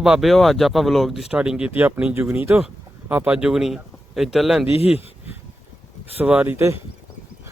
ਬਾਬੇ, ਉਹ ਅੱਜ ਆਪਾਂ ਵਲੌਗ ਦੀ ਸਟਾਰਟਿੰਗ ਕੀਤੀ ਆਪਣੀ ਜੁਗਨੀ ਤੋਂ। ਆਪਾਂ ਜੁਗਨੀ ਇੱਧਰ ਲੈਂਦੀ ਸੀ, ਸਵਾਰੀ ਤੇ,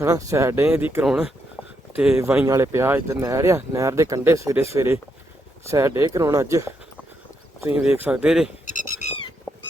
ਹਨਾ ਸਾਈਡ ਇਹਦੀ ਕਰਾਉਣ। ਤੇ ਵਾਈਆਂ ਵਾਲੇ ਪਿਆ ਇੱਧਰ ਨਹਿਰ ਆ, ਨਹਿਰ ਦੇ ਕੰਢੇ ਸਵੇਰੇ ਸਵੇਰੇ ਸਾਈਡ ਇਹ ਕਰਾਉਣ ਅੱਜ। ਤੁਸੀਂ ਵੇਖ ਸਕਦੇ ਜੇ।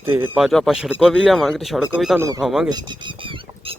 ਤੇ ਬਾਅਦ 'ਚੋਂ ਆਪਾਂ ਸੜਕੋਂ ਵੀ ਲਿਆਵਾਂਗੇ ਤੇ ਸੜਕ ਵੀ ਤੁਹਾਨੂੰ ਵਿਖਾਵਾਂਗੇ।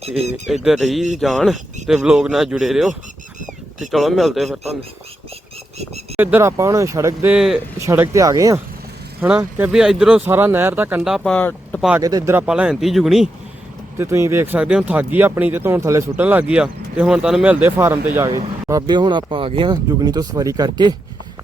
ਤੇ ਇੱਧਰ ਰਹੀ ਜਾਣ ਤੇ ਵਲੌਗ ਨਾਲ ਜੁੜੇ ਰਹੋ। ਤੇ ਚਲੋ ਮਿਲਦੇ ਫਿਰ ਤੁਹਾਨੂੰ। ਇੱਧਰ ਆਪਾਂ ਹੁਣ ਸੜਕ ਦੇ, ਸੜਕ ਤੇ ਆ ਗਏ ਆ। ਹਨਾ? ਕਿ ਵੀ ਇਧਰੋਂ ਸਾਰਾ ਨਹਿਰ ਦਾ ਕੰਡਾ ਆਪਾਂ ਟਪਾ ਕੇ ਤੇ ਇੱਧਰ ਆਪਾਂ ਲੈਣਤੀ ਜੁਗਣੀ। ਤੇ ਤੁਸੀਂ ਵੇਖ ਸਕਦੇ ਹੋ ਥੱਕ ਗਈ ਆਪਣੀ ਤੇ ਧੋਣ ਥੱਲੇ ਸੁੱਟਣ ਲੱਗ ਗਈ ਆ। ਤੇ ਹੁਣ ਤੁਹਾਨੂੰ ਮਿਲਦੇ ਫਾਰਮ ਤੇ ਜਾ ਕੇ। ਬਾਬੇ, ਹੁਣ ਆਪਾਂ ਆ ਗਏ ਆ ਜੁਗਣੀ ਤੋਂ ਸਵਾਰੀ ਕਰਕੇ।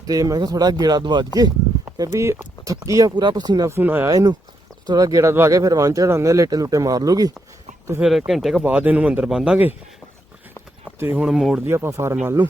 ਤੇ ਮੈਂ ਕਿਹਾ ਥੋੜਾ ਗੇੜਾ ਦਵਾ ਦਈਏ। ਕਿ ਵੀ ਥੱਕੀ ਆ, ਪੂਰਾ ਪਸੀਨਾ ਪਸੂਨਾ ਆਇਆ ਇਹਨੂੰ। ਥੋੜਾ ਗੇੜਾ ਦਵਾ ਕੇ ਫਿਰ ਵਾਂ ਚੜਾਉਂਦੇ ਲੇਟੇ ਲੁੱਟੇ ਮਾਰ ਲੂਗੀ। ਤੇ ਫਿਰ ਘੰਟੇ ਕ ਬਾਅਦ ਇਹਨੂੰ ਅੰਦਰ ਬੰਦਾਂਗੇ ਤੇ ਹੁਣ ਮੋੜ ਦੀ ਆਪਾਂ ਫਾਰਮ ਵੱਲ ਨੂੰ।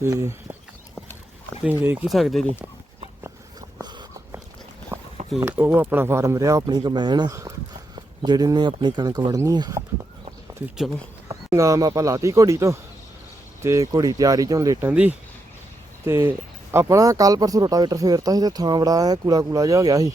ਤੇ ਤੁਸੀਂ ਵੇਖ ਹੀ ਸਕਦੇ ਜੀ। ਤੇ ਉਹ ਆਪਣਾ ਫਾਰਮ ਰਿਹਾ, ਆਪਣੀ ਕਮੈਨ ਆ, ਜਿਹੜੇ ਨੇ ਆਪਣੀ ਕਣਕ ਵੜਨੀ ਆ। ਤੇ ਚਲੋ ਨਾਮ ਆਪਾਂ ਲਾਤੀ ਘੋੜੀ ਤੋਂ, ਤੇ ਘੋੜੀ ਤਿਆਰੀ ਚੋਂ ਲੇਟਣ ਦੀ। ਤੇ ਆਪਣਾ ਕੱਲ ਪਰਸੋਂ ਰੋਟਾਵੇਟਰ ਫੇਰਤਾ ਸੀ ਤੇ ਥਾਂ ਬੜਾ ਕੂਲਾ ਕੂਲਾ ਜਿਹਾ ਹੋ ਗਿਆ ਸੀ।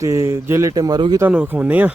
ਤੇ ਜੇ ਲੇਟੇ ਮਾਰੂਗੀ ਤੁਹਾਨੂੰ ਵਿਖਾਉਨੇ ਆ,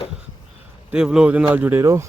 ਤੇ ਵਲੋਗ ਦੇ ਨਾਲ ਜੁੜੇ ਰਹੋ।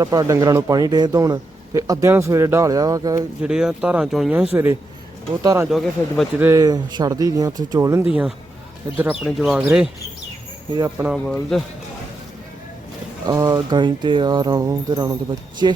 ਆਪਾਂ ਡੰਗਰਾਂ ਨੂੰ ਪਾਣੀ ਦੇ ਧੋਣ, ਤੇ ਅੱਧਿਆਂ ਨੂੰ ਸਵੇਰੇ ਢਾਲਿਆ ਵਾ ਕਿ ਜਿਹੜੇ ਆ ਧਾਰਾਂ ਚੋਈਆਂ ਸੀ ਸਵੇਰੇ। ਉਹ ਧਾਰਾਂ ਚੋ ਕੇ ਫਿਰ ਬੱਚੇ ਛੱਡਦੀ ਦੀਆਂ ਉੱਥੇ ਚੋਲ ਹੁੰਦੀਆਂ। ਇੱਧਰ ਆਪਣੇ ਜਵਾਗਰੇ, ਇਹ ਆਪਣਾ ਵਰਲਡ ਆ ਗਾਈ ਤੇ ਆ ਰਾਣੋ ਤੇ ਰਾਣੋ ਦੇ ਬੱਚੇ।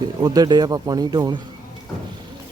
ਤੇ ਉਧਰ ਡੇ ਆਪਾਂ ਪਾਣੀ ਢੋਣ।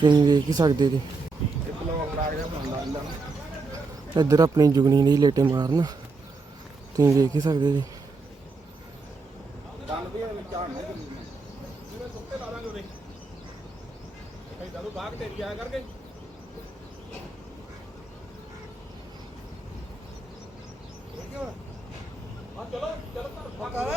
ਤੁਸੀਂ ਵੇਖ ਹੀ ਸਕਦੇ ਜੀ। ਇੱਧਰ ਆਪਣੀ ਜੁਗਨੀ ਨਹੀਂ ਲੇਟੇ ਮਾਰਨ। ਤੁਸੀਂ ਵੇਖ ਹੀ ਸਕਦੇ ਜੀ।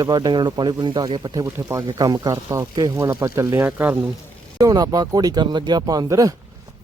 ਆਪਾਂ ਡੰਗਰਾਂ ਨੂੰ ਪਾਣੀ ਪੂਣੀ ਢਾ ਕੇ ਪੱਠੇ ਪੁੱਠੇ ਪਾ ਕੇ ਕੰਮ ਕਰਤਾ। ਓਕੇ ਹੁਣ ਆਪਾਂ ਚੱਲੇ ਆ ਘਰ ਨੂੰ। ਤੇ ਹੁਣ ਆਪਾਂ ਘੋੜੀ ਕਰਨ ਲੱਗਿਆ ਆਪਾਂ ਅੰਦਰ।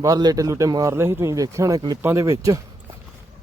ਬਾਹਰ ਲੇਟੇ ਲੂਟੇ ਮਾਰ ਲਏ ਸੀ ਤੁਸੀਂ ਵੇਖਿਆ ਹੋਣਾ ਕਲਿੱਪਾਂ ਦੇ ਵਿੱਚ।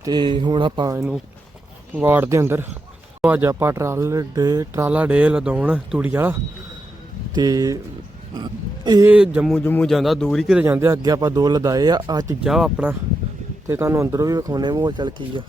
ਤੇ ਹੁਣ ਆਪਾਂ ਇਹਨੂੰ ਵਾਰਡ ਦੇ ਅੰਦਰ। ਅੱਜ ਆਪਾਂ ਟਰਾਲ ਡੇ ਟਰਾਲਾ ਡੇ ਲਦਾਉਣ ਤੂੜੀ ਵਾਲਾ। ਤੇ ਇਹ ਜੰਮੂ ਜੰਮੂ ਜਾਂਦਾ, ਦੂਰ ਹੀ ਕਿਤੇ ਜਾਂਦੇ ਆ। ਅੱਗੇ ਆਪਾਂ ਦੋ ਲਦਾਏ ਆ ਆ ਤੀਜਾ ਆਪਣਾ। ਤੇ ਤੁਹਾਨੂੰ ਅੰਦਰੋਂ ਵੀ ਵਿਖਾਉਣੇ ਮੋਲ ਚੱਲ ਕੀ ਆ।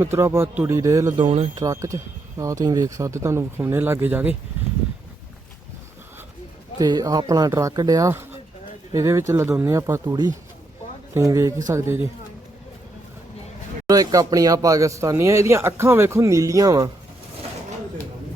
ਮਿੱਤਰੋ, ਆਪਾਂ ਤੂੜੀ ਡੇ ਲਦਾਉਣ ਟਰੱਕ 'ਚ। ਆ ਤੁਸੀਂ ਵੇਖ ਸਕਦੇ, ਤੁਹਾਨੂੰ ਵਿਖਾਉਣੇ ਲਾਗੇ ਜਾ ਕੇ। ਤੇ ਆ ਆਪਣਾ ਟਰੱਕ ਡਿਆ। ਇਹਦੇ ਵਿੱਚ ਲਦਾਉਂਦੇ ਆਪਾਂ ਤੂੜੀ। ਤੁਸੀਂ ਵੇਖ ਹੀ ਸਕਦੇ ਜੀ। ਇੱਕ ਆਪਣੀ ਆ ਪਾਕਿਸਤਾਨੀ ਆ ਇਹਦੀਆਂ ਅੱਖਾਂ ਵੇਖੋ ਨੀਲੀਆਂ ਵਾ।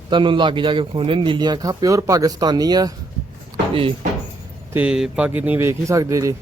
ਤੁਹਾਨੂੰ ਲੱਗ ਜਾ ਕੇ ਖੋਨੇ ਨੀਲੀਆਂ ਅੱਖਾਂ ਪਿਓਰ ਪਾਕਿਸਤਾਨੀ ਆ। ਇਹ ਤੇ ਬਾਕੀ ਨਹੀਂ ਵੇਖ ਹੀ ਸਕਦੇ ਜੀ।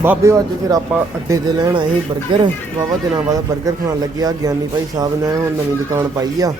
ਬਾਬੇ, ਅੱਜ ਫਿਰ ਆਪਾਂ ਅੱਡੇ ਤੇ ਲੈਣ ਆਏ ਬਰਗਰ। ਬਾਬਾ ਦਿਨਾਂ ਬਾਅਦ ਬਰਗਰ ਖਾਣ ਲੱਗਿਆ ਗਿਆਨੀ ਭਾਈ ਸਾਹਿਬ ਨੇ ਹੁਣ ਨਵੀਂ ਦੁਕਾਨ ਪਾਈ ਆ।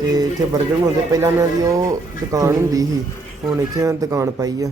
ਤੇ ਇੱਥੇ ਬਰਗਰ ਬਣਾਉਂਦੇ। ਪਹਿਲਾਂ ਉਹਨਾਂ ਦੀ ਉਹ ਦੁਕਾਨ ਹੁੰਦੀ ਸੀ। ਹੁਣ ਇੱਥੇ ਦੁਕਾਨ ਪਾਈ ਆ।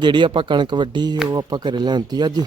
ਜਿਹੜੀ ਆਪਾਂ ਕਣਕ ਵੱਢੀ ਉਹ ਆਪਾਂ ਘਰੇ ਲੈਣਤੀ ਅੱਜ।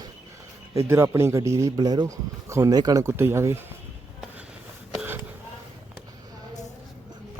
ਇੱਧਰ ਆਪਣੀ ਗੱਡੀ ਦੀ ਬਲੈਰੋ ਖੋਨੇ ਕਣਕ ਉੱਤੇ ਜਾਵੇ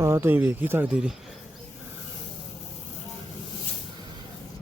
ਆ ਤੁਸੀਂ ਵੇਖ ਹੀ ਸਕਦੇ ਜੀ।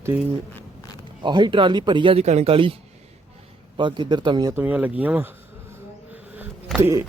ਤੇ ਆਹੀ ਟਰਾਲੀ ਭਰੀ ਆ ਜੀ ਕਣਕ ਵਾਲੀ। ਬਾਕੀ ਇੱਧਰ ਤਵੀਆਂ ਤਵੀਆਂ ਲੱਗੀਆਂ ਵਾ। ਤੇ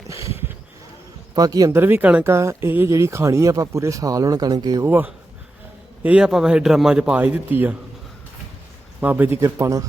ਬਾਕੀ ਅੰਦਰ ਵੀ ਕਣਕ ਆ, ਇਹ ਜਿਹੜੀ ਖਾਣੀ ਆ ਆਪਾਂ ਪੂਰੇ ਸਾਲ ਹੁਣ ਕਣਕ, ਇਹ ਉਹ ਆ। ਇਹ ਆਪਾਂ ਵੈਸੇ ਡਰਮਾਂ 'ਚ ਪਾ ਹੀ ਦਿੱਤੀ ਆ। ਬਾਬੇ ਦੀ ਕਿਰਪਾ ਨਾਲ।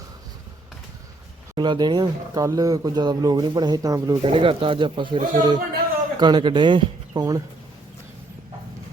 ਅਗਲਾ ਦਿਨ ਕੱਲ ਕੋਈ ਜ਼ਿਆਦਾ ਵਲੋਗ ਨਹੀਂ ਬਣਿਆ ਸੀ ਤਾਂ ਵਲੋਗ ਕਹਿੰਦੇ ਕਰਤਾ, ਅੱਜ ਆਪਾਂ ਸਵੇਰੇ ਸਵੇਰੇ ਕਣਕ ਡੇ ਪਾਉਣ।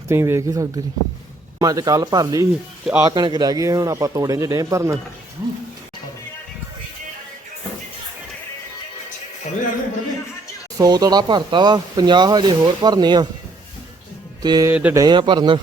ਤੁਸੀਂ ਵੇਖ ਹੀ ਸਕਦੇ ਜੀ। ਮੈਂ ਤੇ ਕੱਲ ਭਰ ਲਈ ਸੀ, ਤੇ ਆ ਕਣਕ ਰਹਿ ਗਈ ਹੁਣ ਆਪਾਂ ਤੋੜੇ 'ਚ ਡੇ ਭਰਨ। ਸੌ ਤੋੜਾ ਭਰਤਾ ਵਾ 50 ਹਜੇ ਹੋਰ ਭਰਨੇ ਆ, ਤੇ ਡੇ ਆ ਭਰਨ।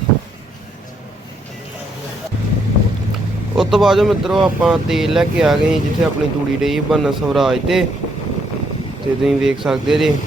ਉਸ ਤੋਂ ਬਾਅਦ ਮਿੱਤਰੋ ਆਪਾਂ ਤੇਲ ਲੈ ਕੇ ਆ ਗਏ ਸੀ ਜਿੱਥੇ ਆਪਣੀ ਤੂੜੀ ਡਈ ਬੰਨ ਸਵਰਾਜ ਤੇ। ਤੇ ਤੁਸੀਂ ਵੇਖ ਸਕਦੇ ਜੇ।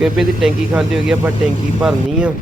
ਬੇਬੇ ਦੀ ਟੈਂਕੀ ਖਾਲੀ ਹੋ ਗਈ, ਆਪਾਂ ਟੈਂਕੀ ਭਰਨੀ ਆ।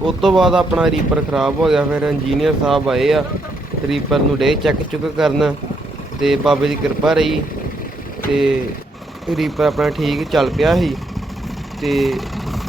ਉਸ ਤੋਂ ਬਾਅਦ ਆਪਣਾ ਰੀਪਰ ਖਰਾਬ ਹੋ ਗਿਆ, ਫਿਰ ਇੰਜੀਨੀਅਰ ਸਾਹਿਬ ਆਏ ਆ, ਰੀਪਰ ਨੂੰ ਡੇ ਚੈੱਕ ਚੁੱਕ ਕਰਨ। ਤੇ ਬਾਬੇ ਦੀ ਕਿਰਪਾ ਰਹੀ, ਤੇ ਰੀਪਰ ਆਪਣਾ ਠੀਕ ਚੱਲ ਪਿਆ ਸੀ। ਤੇ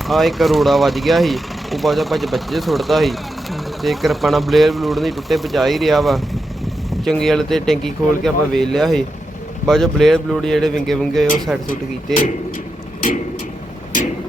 ਆ ਇੱਕ ਰੋੜਾ ਵੱਜ ਗਿਆ ਸੀ, ਉਹ ਬਾਅਦ ਆਪਾਂ ਚ ਬੱਚੇ ਸੁੱਟਦਾ ਸੀ। ਤੇ ਕਿਰਪਾਨਾ ਬਲੇਅਰ ਬਲੂਡ ਨਹੀਂ ਟੁੱਟੇ ਬਚਾ ਹੀ ਰਿਹਾ ਵਾ। ਚੰਗੇ ਵਾਲੇ ਤੇ ਟੈਂਕੀ ਖੋਲ ਕੇ ਆਪਾਂ ਵੇਚ ਲਿਆ ਸੀ। ਬਾਜਾ ਬਲੇਅਰ ਬਲੂਡ ਜਿਹੜੇ ਵਿੰਗੇ ਵਿੰਗੇ ਉਹ ਸੈੱਟ ਸੁੱਟ ਕੀਤੇ।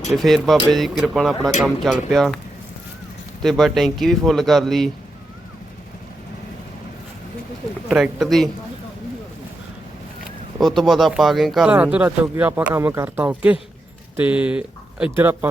ਤੇ ਫਿਰ ਬਾਬੇ ਦੀ ਕਿਰਪਾ ਨਾਲ ਆਪਣਾ ਕੰਮ ਚੱਲ ਪਿਆ। ਤੇ ਬਾ ਟੈਂਕੀ ਵੀ ਫੁੱਲ ਕਰ ਲਈ। ਟਰੈਕਟਰ ਦੀ। ਉਸ ਤੋਂ ਬਾਅਦ ਆਪਾਂ ਆ ਗਏ ਘਰ ਨੂੰ। ਧਰਾ ਚੌਕੀ ਆਪਾਂ ਕੰਮ ਕਰਤਾ ਓਕੇ ਤੇ ਇੱਧਰ ਆਪਾਂ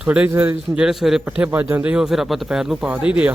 ਥੋੜੇ ਜਿਹੜੇ ਸਵੇਰੇ ਪੱਠੇ ਵੱਜ ਜਾਂਦੇ ਸੀ, ਉਹ ਫਿਰ ਆਪਾਂ ਦੁਪਹਿਰ ਨੂੰ ਪਾ ਦੇਈਦੇ ਆ।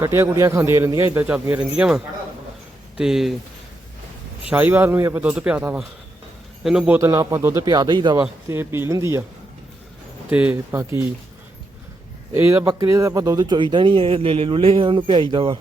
ਕਟੀਆਂ ਕੁਟੀਆਂ ਖਾਂਦੀਆਂ ਰਹਿੰਦੀਆਂ ਇਦਾਂ ਚੱਲਦੀਆਂ ਰਹਿੰਦੀਆਂ ਵਾ। ਤੇ ਸ਼ਾਹੀਵਾਲ ਨੂੰ ਵੀ ਆਪਾਂ ਦੁੱਧ ਪਿਆਦਾ ਵਾ। ਇਹਨੂੰ ਬੋਤਲ ਨਾਲ ਆਪਾਂ ਦੁੱਧ ਪਿਆ ਦੇਈਦਾ ਵਾ ਤੇ ਪੀ ਲੈਂਦੀ ਆ। ਤੇ ਬਾਕੀ ਇਹਦਾ ਬੱਕਰੀ ਦਾ ਆਪਾਂ ਦੁੱਧ ਚੋਈਦਾ ਨਹੀਂ, ਇਹ ਲੇਲੇ ਲੁਲੇ ਉਹਨੂੰ ਪਿਆਈਦਾ ਵਾ।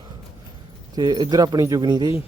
ਤੇ ਇੱਧਰ ਆਪਣੀ ਜੁਗਨੀ ਰਹੀ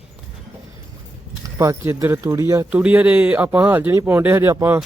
ਬਾਕੀ ਇੱਧਰ ਤੂੜੀ ਆ। ਤੂੜੀ ਹਜੇ ਆਪਾਂ ਹਾਲ ਚ ਨਹੀਂ ਪਾਉਂਦੇ ਹਜੇ ਆਪਾਂ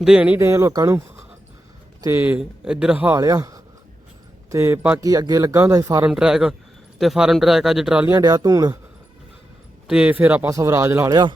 ਦੇਣ ਹੀ ਦੇ ਲੋਕਾਂ ਨੂੰ। ਤੇ ਇੱਧਰ ਹਾਲ ਆ। ਤੇ ਬਾਕੀ ਅੱਗੇ ਲੱਗਾ ਹੁੰਦਾ ਸੀ ਫਾਰਮ ਟਰੈਕ, ਤੇ ਫਾਰਮ ਟਰੈਕ ਅੱਜ ਟਰਾਲੀਆਂ ਡਿਆ ਧੂਣ। ਤੇ ਫਿਰ ਆਪਾਂ ਸਵਰਾਜ ਲਾ ਲਿਆ।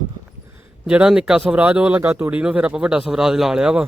ਜਿਹੜਾ ਨਿੱਕਾ ਸਵਰਾਜ, ਉਹ ਲੱਗਾ ਤੂੜੀ ਨੂੰ, ਫਿਰ ਆਪਾਂ ਵੱਡਾ ਸਵਰਾਜ ਲਾ ਲਿਆ ਵਾ।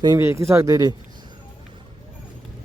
ਤੁਸੀਂ ਵੇਖ ਹੀ ਸਕਦੇ ਜੇ।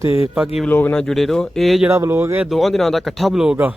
ਤੇ ਬਾਕੀ ਵਲੋਗ ਨਾਲ ਜੁੜੇ ਰਹੋ। ਇਹ ਜਿਹੜਾ ਵਲੋਗ ਹੈ ਦੋਵਾਂ ਦਿਨਾਂ ਦਾ ਇਕੱਠਾ ਵਲੋਗ ਆ।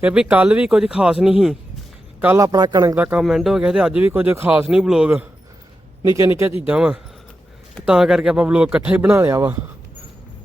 ਕਿ ਵੀ ਕੱਲ ਵੀ ਕੁਝ ਖਾਸ ਨਹੀਂ ਸੀ। ਕੱਲ ਆਪਣਾ ਕਣਕ ਦਾ ਕੰਮ ਐਂਡ ਹੋ ਗਿਆ ਤੇ ਅੱਜ ਵੀ ਕੁਝ ਖਾਸ ਨਹੀਂ ਵਲੋਗ। ਨਿੱਕੇ ਨਿੱਕੇ ਚੀਜ਼ਾਂ ਵਾ। ਤਾਂ ਕਰਕੇ ਆਪਾਂ ਵਲੋਗ ਇਕੱਠਾ ਹੀ ਬਣਾ ਲਿਆ ਵਾ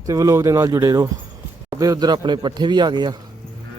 ਤੇ ਵਲੋਗ ਦੇ ਨਾਲ ਜੁੜੇ ਰਹੋ। ਅਬੇ ਉਧਰ ਆਪਣੇ ਪੱਠੇ ਵੀ ਆ ਗਏ ਆ,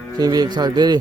ਤੁਸੀਂ ਵੇਖ ਸਕਦੇ ਜੇ।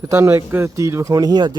ਤੇ ਤੁਹਾਨੂੰ ਇੱਕ ਚੀਜ਼ ਵਿਖਾਉਣੀ ਸੀ ਅੱਜ।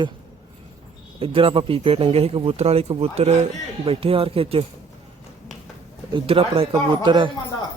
ਇੱਧਰ ਆਪਾਂ ਪੀਪੇ ਟੰਗੇ ਸੀ, ਕਬੂਤਰ ਵਾਲੇ ਕਬੂਤਰ ਬੈਠੇ ਯਾਰ ਖਿੱਚ ਇੱਧਰ ਆਪਣਾ ਇੱਕ ਕਬੂਤਰ ਆ,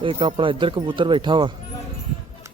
ਇੱਕ ਆਪਣਾ ਇੱਧਰ ਕਬੂਤਰ ਬੈਠਾ ਵਾ।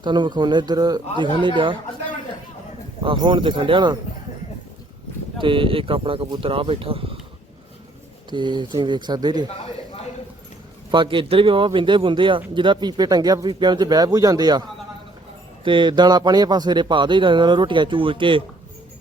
ਤੁਹਾਨੂੰ ਵਿਖਾਉਣੇ ਇੱਧਰ ਦਿਖਣ ਨਹੀਂ ਡਿਆ। ਆ ਹੁਣ ਦਿਖਣ ਡਿਆ ਨਾ। ਤੇ ਇੱਕ ਆਪਣਾ ਕਬੂਤਰ ਆ ਬੈਠਾ। ਤੇ ਤੁਸੀਂ ਵੇਖ ਸਕਦੇ ਜੀ। ਬਾਕੀ ਇੱਧਰ ਵੀ ਬਾਬਾ ਬਿੰਦੇ ਬੁੰਦੇ ਆ, ਜਿਹਦਾ ਪੀਪੇ ਟੰਗਿਆ, ਪੀਪਿਆਂ ਵਿੱਚ ਬਹਿ ਬੂ ਜਾਂਦੇ ਆ। ਤੇ ਦਾਣਾ ਪਾਣੀ ਆਪਾਂ ਸਵੇਰੇ ਪਾ ਦੇਈਦਾ ਇਹਨਾਂ ਨੂੰ ਰੋਟੀਆਂ ਚੂਰ ਕੇ।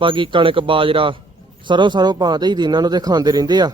ਬਾਕੀ ਕਣਕ, ਬਾਜਰਾ ਸਰੋਂ ਸਰੋਂ ਪਾ ਦੇਈਦੀ ਇਹਨਾਂ ਨੂੰ ਤੇ ਖਾਂਦੇ ਰਹਿੰਦੇ ਆ।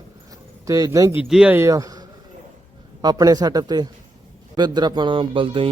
ਤੇ ਇਦਾਂ ਹੀ ਗਿੱਜੇ ਆਏ ਆ ਆਪਣੇ ਸੈਟਅਪ ਤੇ। ਤੇ ਉਧਰ ਆਪਣਾ ਬਲਦਾਂ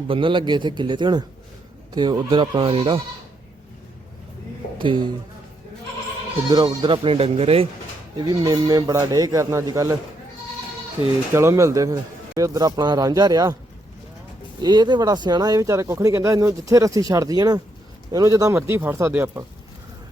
ਬੰਨਣ ਲੱਗੇ ਇੱਥੇ ਕਿੱਲੇ ਤੇ ਹੁਣ। ਤੇ ਉਧਰ ਆਪਣਾ ਜਿਹੜਾ ਤੇ ਉਧਰ ਉਧਰ ਆਪਣੇ ਡੰਗਰ ਏ। ਇਹ ਵੀ ਮੇਮੇ ਬੜਾ ਡੇ ਕਰਨਾ ਅੱਜ ਕੱਲ ਤੇ ਚਲੋ ਮਿਲਦੇ ਫਿਰ। ਤੇ ਉਧਰ ਆਪਣਾ ਰਾਂਝਾ ਰਿਆ ਇਹ ਤੇ ਬੜਾ ਸਿਆਣਾ, ਇਹ ਵਿਚਾਰੇ ਕੁੱਖ ਨਹੀਂ ਕਹਿੰਦਾ, ਇਹਨੂੰ ਜਿੱਥੇ ਰੱਸੀ ਛੱਡਦੀ ਹੈ ਨਾ, ਇਹਨੂੰ ਜਿੱਦਾਂ ਮਰਜ਼ੀ ਫੜ ਸਕਦੇ ਆਪਾਂ।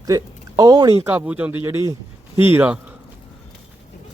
ਤੇ ਉਹ ਨਹੀਂ ਕਾਬੂ ਚ ਆਉਂਦੀ ਜਿਹੜੀ ਹੀਰ ਆ।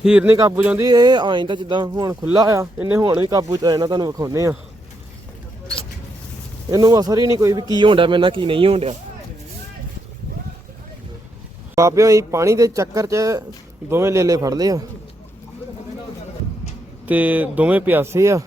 ਹੀਰ ਨਹੀਂ ਕਾਬੂ ਚ ਆਉਂਦੀ, ਇਹ ਆਈ ਤਾਂ ਜਿੱਦਾਂ ਹੁਣ ਖੁੱਲਾ ਆ, ਇਹਨੇ ਹੁਣ ਵੀ ਕਾਬੂ ਚ ਆ ਤੁਹਾਨੂੰ ਵਿਖਾਉਨੇ ਆ। ਇਹਨੂੰ ਅਸਰ ਹੀ ਨਹੀਂ ਕੋਈ ਵੀ ਕੀ ਹੋਣ ਡਿਆ ਮੇਰੇ ਨਾਲ, ਕੀ ਨਹੀਂ ਹੋਣ ਡਿਆ। ਬਾਬਿਓ, ਅਸੀਂ ਪਾਣੀ ਦੇ ਚੱਕਰ 'ਚ ਦੋਵੇਂ ਲੇਲੇ ਫੜ ਲਏ ਆ। ਤੇ ਦੋਵੇਂ ਪਿਆਸੇ ਆ।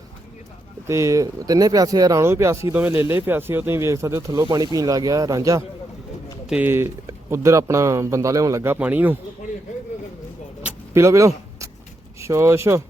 ਤੇ ਤਿੰਨੇ ਪਿਆਸੇ ਆ, ਰਾਣੋ ਵੀ ਪਿਆਸੀ, ਦੋਵੇਂ ਲੇਲੇ ਪਿਆਸੇ, ਉਹ ਤੁਸੀਂ ਵੇਖ ਸਕਦੇ ਹੋ, ਥੱਲੋਂ ਪਾਣੀ ਪੀਣ ਲੱਗ ਗਿਆ ਰਾਂਝਾ। ਤੇ ਉਧਰ ਆਪਣਾ ਬੰਦਾ ਲਿਆਉਣ ਲੱਗਾ ਪਾਣੀ ਨੂੰ। ਪੀ ਲਓ ਪੀ ਲਓ। ਸ਼ੋ ਸ਼ੋ।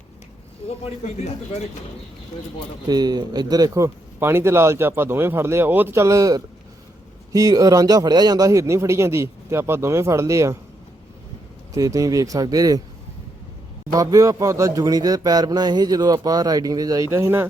ਤੇ ਇੱਧਰ ਦੇਖੋ, ਪਾਣੀ ਦੇ ਲਾਲਚ ਆਪਾਂ ਦੋਵੇਂ ਫੜ ਲਏ ਉਹ ਤੇ ਚੱਲ, ਹੀ ਰਾਂਝਾ ਫੜਿਆ ਜਾਂਦਾ, ਹੀਰ ਨਹੀਂ ਫੜੀ ਜਾਂਦੀ। ਤੇ ਆਪਾਂ ਦੋਵੇਂ ਫੜ ਲਏ ਆ। ਤੇ ਤੁਸੀਂ ਵੇਖ ਸਕਦੇ ਜੇ। ਬਾਬੇ ਆਪਾਂ ਉਹਦਾ ਜੁਗਨੀ ਦੇ ਪੈਰ ਬਣਾਏ ਸੀ ਜਦੋਂ ਆਪਾਂ ਰਾਈਡਿੰਗ ਤੇ ਜਾਈਦਾ ਸੀ ਨਾ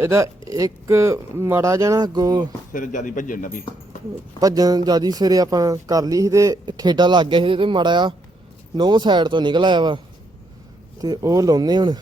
ਇਹਦਾ ਇੱਕ ਮਾੜਾ ਜਾਣਾ ਗੋ ਫਿਰ ਜ਼ਿਆਦਾ ਭੱਜਣ ਨਾ ਵੀ। ਭੱਜਣ ਜਿਆਦੀ ਸਿਰੇ ਆਪਾਂ ਕਰ ਲਈ ਸੀ ਤੇ ਠੇਡਾ ਲੱਗ ਗਿਆ ਸੀ ਤੇ ਮਾੜਾ ਨੋ ਸਾਈਡ ਤੋਂ ਨਿਕਲ ਆਇਆ ਵਾ। ਤੇ ਉਹ ਲਾਉਨੇ ਹੁਣ।